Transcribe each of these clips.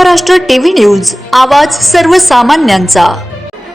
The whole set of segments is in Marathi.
महाराष्ट्र टीव्ही न्यूज आवाज सर्वसामान्यांचा.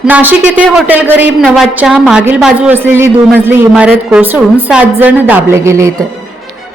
नाशिक येथे हॉटेल गरीब नवाजच्या मागील बाजू असलेली दुमजली इमारत कोसळून सात जण दाबले गेलेत.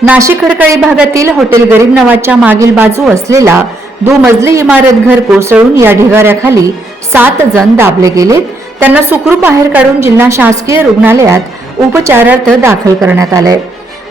नाशिक खडकळी भागातील हॉटेल गरीब नवाजच्या मागील बाजू असलेला दुमजली इमारत घर कोसळून या ढिगाऱ्याखाली सात जण दाबले गेलेत. त्यांना सुखरूप बाहेर काढून जिल्हा शासकीय रुग्णालयात उपचारार्थ दाखल करण्यात आले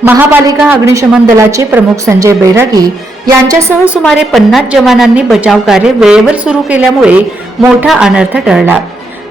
महापालिका अग्निशमन दलाचे प्रमुख संजय बैरागी यांच्यासह सुमारे पन्नास जवानांनी बचाव कार्य वेळेवर सुरू केल्यामुळे मोठा अनर्थ टळला.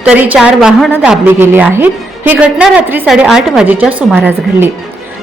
तरी चार वाहनं दाबली गेली आहेत. ही घटना रात्री साडेआठ वाजेच्या सुमारास घडली.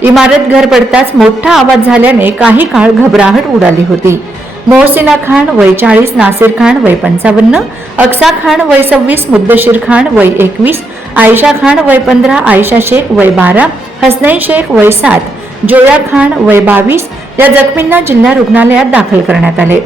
इमारत घर पडताच मोठा आवाज झाल्याने काही काळ घबराहट उडाली होती. मोहसिना खान वय चाळीस नासिर खान वय पंचावन्न अक्सा खान वय सव्वीस मुद्दशीर खान वय एकवीस आयशा खान वय पंधरा आयशा शेख वय बारा हसनैन शेख वय सात जोया खान वय बावीस या जखमींना जिल्हा रुग्णालयात दाखल करण्यात आले.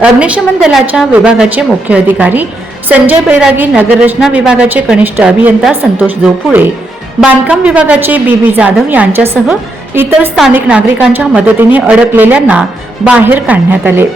अग्निशमन दलाच्या विभागाचे मुख्य अधिकारी संजय बैरागी नगररचना विभागाचे कनिष्ठ अभियंता संतोष जोपुळे बांधकाम विभागाचे बी बी जाधव यांच्यासह इतर स्थानिक नागरिकांच्या मदतीने अडकलेल्यांना बाहेर काढण्यात आले.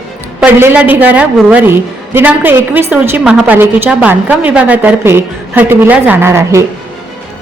पडलेला ढिगारा गुरुवारी दिनांक एकवीस रोजी महापालिकेच्या बांधकाम विभागातर्फे हटविला जाणार आहे.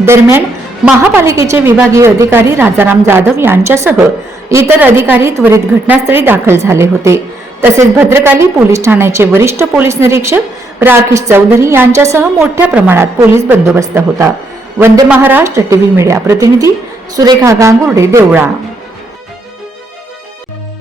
दरम्यान महापालिकेचे विभागीय अधिकारी राजाराम जाधव यांच्यासह इतर अधिकारी त्वरित घटनास्थळी दाखल झाले होते. तसेच भद्रकाली पोलीस ठाण्याचे वरिष्ठ पोलीस निरीक्षक राकेश चौधरी यांच्यासह मोठ्या प्रमाणात पोलीस बंदोबस्त होता. वंदे महाराष्ट्र टीव्ही मीडिया प्रतिनिधी सुरेखा गांगुर्डे देवळा.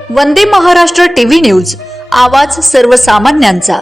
वंदे महाराष्ट्र टीव्ही न्यूज आवाज सर्वसामान्यांचा.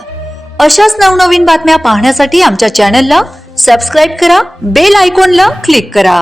अशाच नवनवीन बातम्या पाहण्यासाठी आमच्या चॅनलला सबस्क्राईब करा बेल आयकॉनला क्लिक करा.